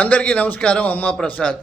అందరికీ నమస్కారం అమ్మా ప్రసాద్.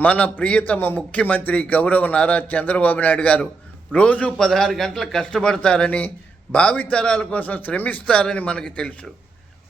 మన ప్రియతమ ముఖ్యమంత్రి గౌరవ నారా చంద్రబాబు నాయుడు గారు రోజు పదహారు గంటలు కష్టపడతారని భావితరాల కోసం శ్రమిస్తారని మనకి తెలుసు.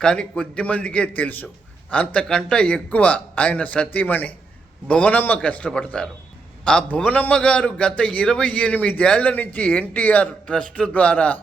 కానీ కొద్దిమందికే తెలుసు. అంతకంటే ఎక్కువ ఆయన సతీమణి భువనమ్మ కష్టపడతారు. ఆ భువనమ్మ గారు గత ఇరవై ఎనిమిదేళ్ళ నుంచి ఎన్టీఆర్ ట్రస్ట్ ద్వారా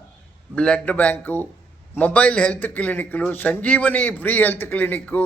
బ్లడ్ బ్యాంకు మొబైల్ హెల్త్ క్లినిక్లు Sanjeevani free health clinic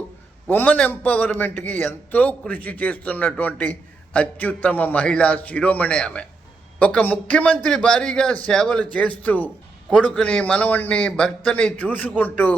women ఎంపవర్మెంట్కి ఎంతో కృషి చేస్తున్నటువంటి అత్యుత్తమ మహిళా శిరోమణి ఆమె. ఒక ముఖ్యమంత్రి భారీగా సేవలు చేస్తూ కొడుకుని మనవణ్ణి భర్తని చూసుకుంటూ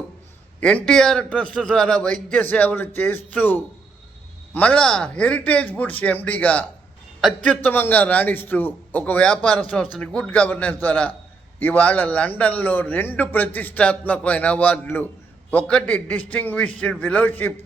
ఎన్టీఆర్ ట్రస్ట్ ద్వారా వైద్య సేవలు చేస్తూ మళ్ళా హెరిటేజ్ ఫుడ్స్ ఎండీగా అత్యుత్తమంగా రాణిస్తూ ఒక వ్యాపార సంస్థని గుడ్ గవర్నెన్స్ ద్వారా ఇవాళ లండన్లో రెండు ప్రతిష్టాత్మకమైన అవార్డులు ఒకటి distinguished fellowship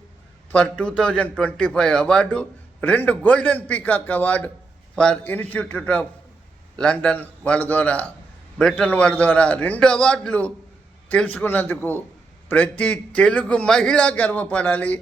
for two thousand twenty five award రెండు golden peacock award for institute of London వాళ్ళ ద్వారా బ్రిటన్ వాళ్ళ ద్వారా రెండు అవార్డులు తెలుసుకున్నందుకు ప్రతి తెలుగు మహిళ గర్వపడాలి.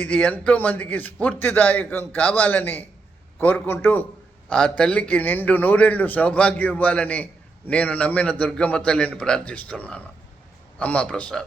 ఇది ఎంతోమందికి స్ఫూర్తిదాయకం కావాలని కోరుకుంటూ ఆ తల్లికి నిండు నూరేళ్ళు సౌభాగ్యం ఇవ్వాలని నేను నమ్మిన దుర్గమ్మ తల్లిని ప్రార్థిస్తున్నాను. అమ్మా ప్రసాద్.